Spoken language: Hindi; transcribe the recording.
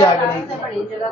जागने की हाँ। जगह